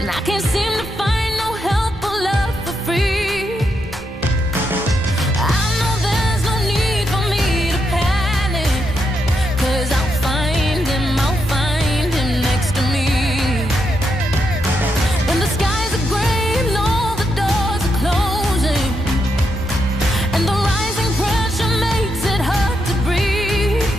and I can't seem to find